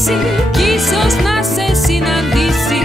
χτυπήσει κι ίσως να σε συναντήσει.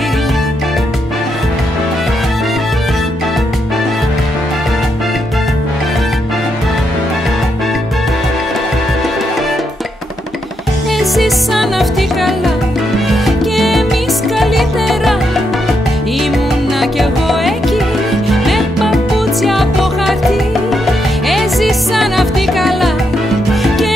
Εσύ σαν αυτή καλά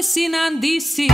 συναντήσει